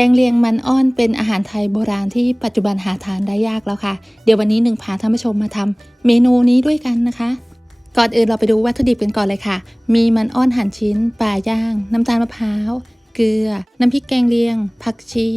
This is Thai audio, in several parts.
แกงเลียงมันอ้อนเป็นอาหารไทยโบราณที่ปัจจุบันหาทานได้ยากแล้วค่ะ เดี๋ยววันนี้หนึ่งพาท่านผู้ชมมาทำเมนูนี้ด้วยกันนะคะ ก่อนอื่นเราไปดูวัตถุดิบกันก่อนเลยค่ะ มีมันอ้อนหั่นชิ้นปลาย่าง น้ำตาลมะพร้าว เกลือ น้ำพริกแกงเลียง ผักชี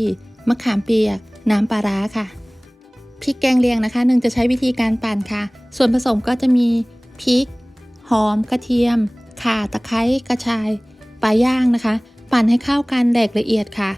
มะขามเปียก น้ำปลาร้าค่ะ พริกแกงเลียงนะคะหนึ่งจะใช้วิธีการปั่นค่ะ ส่วนผสมก็จะมีพริก หอม กระเทียม ข่า ตะไคร้ กระชาย ปลาย่างนะคะ ปั่นให้เข้ากันแหลกละเอียดค่ะ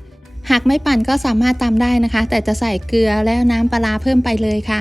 หากไม่ปั่นก็สามารถตำได้นะคะ แต่จะใส่เกลือและน้ำปลาเพิ่มไปเลยค่ะ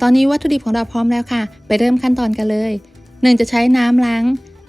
ตอนนี้วัตถุดิบของเราพร้อมแล้วค่ะ ไปเริ่มขั้นตอนกันเลยหนึ่งจะใช้น้ำล้าง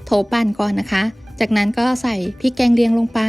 โถปั่นก่อนนะคะ จากนั้นก็ใส่พริกแกงเลียงลงไป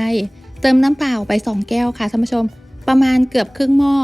เติมน้ำเปล่าไป 2 แก้วค่ะท่านผู้ชม ประมาณเกือบครึ่งหม้อ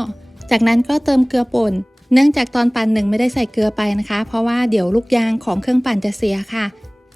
จากนั้นก็เติมเกลือป่น เนื่องจากตอนปั่นหนึ่งไม่ได้ใส่เกลือไปนะคะ เพราะว่าเดี๋ยวลูกยางของเครื่องปั่นจะเสียค่ะ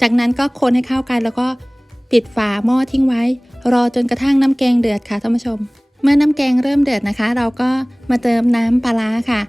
จากนั้นก็คนให้เข้ากันแล้วก็ ปิดฝาหม้อทิ้งไว้ รอจนกระทั่งน้ำแกงเดือดค่ะท่านผู้ชม เมื่อน้ำแกงเริ่มเดือดนะคะ เราก็มาเติมน้ำปลาร้าค่ะ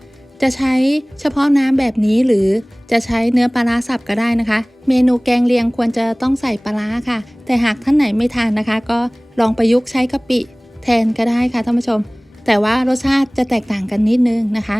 จะใช้เฉพาะน้ำแบบนี้หรือจะใช้เนื้อปลาร้าสับก็ได้นะคะ เมนูแกงเลียงควรจะต้องใส่ปลาร้าค่ะ แต่หากท่านไหนไม่ทานนะคะ ก็ลองประยุกต์ใช้กะปิแทนก็ได้ค่ะท่านผู้ชม แต่ว่ารสชาติจะแตกต่างกันนิดนึงนะคะ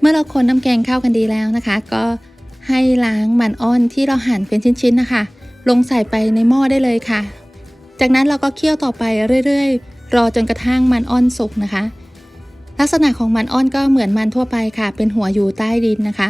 เมื่อเราคนน้ำแกงเข้ากันดีแล้วนะคะ ก็ให้ล้างมันอ้อนที่เราหั่นเป็นชิ้นๆนะคะ ลงใส่ไปในหม้อได้เลยค่ะ จากนั้นเราก็เคี่ยวต่อไปเรื่อยๆ รอจนกระทั่งมันอ้อนสุกนะคะ ลักษณะของมันอ้อนก็เหมือนมันทั่วไปค่ะ เป็นหัวอยู่ใต้ดินนะคะ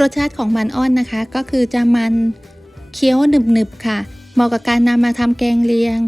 รสชาติของมันอ้อนนะคะ ก็คือจะมันเคี้ยวหนึบๆค่ะ เหมาะกับการนำมาทำแกงเลียง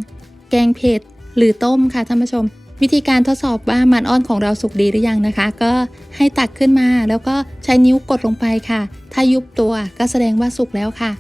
แกงเผ็ดหรือต้มค่ะท่านผู้ชมวิธีการทดสอบว่ามันอ้อนของเราสุกดีหรือยังนะคะ ก็ให้ตักขึ้นมาแล้วก็ใช้นิ้วกดลงไปค่ะ ถ้ายุบตัวก็แสดงว่าสุกแล้วค่ะ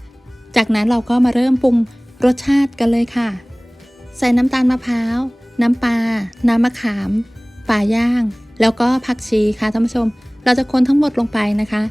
จากนั้นเราก็มาเริ่มปรุงรสชาติกันเลยค่ะ ใส่น้ำตาลมะพร้าว น้ำปลา น้ำมะขามปลาย่าง แล้วก็ผักชีค่ะท่านผู้ชม เราจะคนทั้งหมดลงไปนะคะ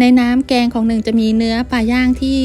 ในน้ำแกงของหนึ่งจะมีเนื้อปลาย่างที่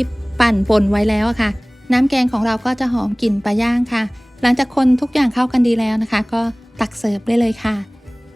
ปั่นป่นไว้แล้วค่ะ น้ำแกงของเราก็จะหอมกลิ่นปลาย่างค่ะ หลังจากคนทุกอย่างเข้ากันดีแล้วนะคะ ก็ตักเสิร์ฟได้เลยค่ะ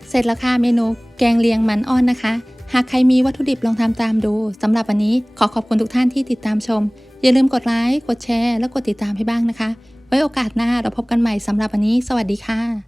เสร็จแล้วค่ะเมนูแกงเลียงมันอ้อนนะคะ หากใครมีวัตถุดิบลองทำตามดูสำหรับวันนี้ขอขอบคุณทุกท่านที่ติดตามชม อย่าลืมกดไลค์กดแชร์ และกดติดตามให้บ้างนะคะ ไว้โอกาสหน้าเราพบกันใหม่สำหรับวันนี้ สวัสดีค่ะ